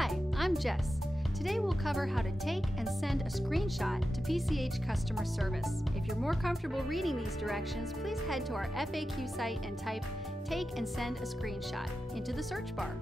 Hi, I'm Jess. Today we'll cover how to take and send a screenshot to PCH customer service. If you're more comfortable reading these directions, please head to our FAQ site and type Take and Send a Screenshot into the search bar.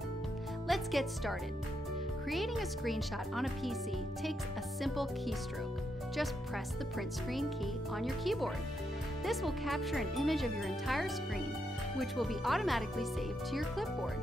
Let's get started. Creating a screenshot on a PC takes a simple keystroke. Just press the print screen key on your keyboard. This will capture an image of your entire screen, which will be automatically saved to your clipboard.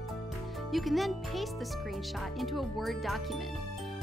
You can then paste the screenshot into a Word document.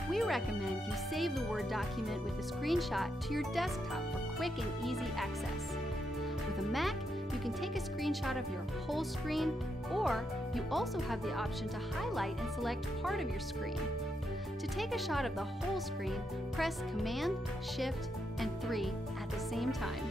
We recommend you save the Word document with a screenshot to your desktop for quick and easy access. With a Mac, you can take a screenshot of your whole screen, or you also have the option to highlight and select part of your screen. To take a shot of the whole screen, press Command, Shift, and 3 at the same time.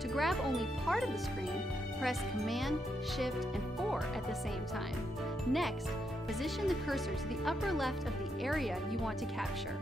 To grab only part of the screen, press Command, Shift, and 4 at the same time. Next, position the cursor to the upper left of the area you want to capture.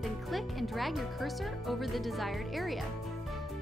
Then click and drag your cursor over the desired area.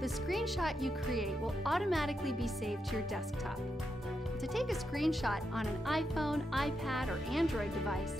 The screenshot you create will automatically be saved to your desktop. To take a screenshot on an iPhone, iPad, or Android device,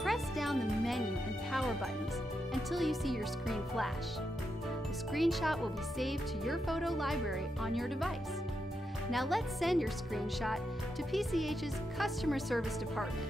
press down the menu and power buttons until you see your screen flash. The screenshot will be saved to your photo library on your device. Now let's send your screenshot to PCH's Customer Service Department.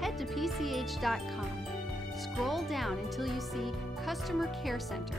Head to PCH.com. Scroll down until you see Customer Care Center.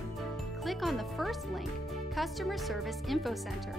Click on the first link, Customer Service Info Center.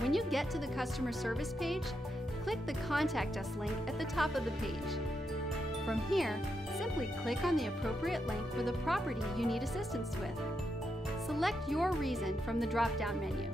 When you get to the Customer Service page, click the Contact Us link at the top of the page. From here, simply click on the appropriate link for the property you need assistance with. Select your reason from the drop-down menu.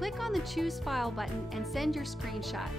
Click on the Choose File button and send your screenshot.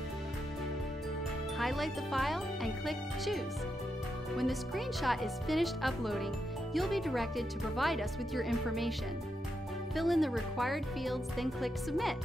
Highlight the file and click Choose. When the screenshot is finished uploading, you'll be directed to provide us with your information. Fill in the required fields, then click Submit.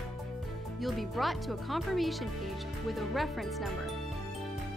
You'll be brought to a confirmation page with a reference number.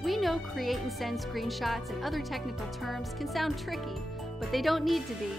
We know create and send screenshots and other technical terms can sound tricky, but they don't need to be.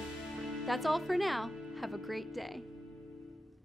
That's all for now. Have a great day.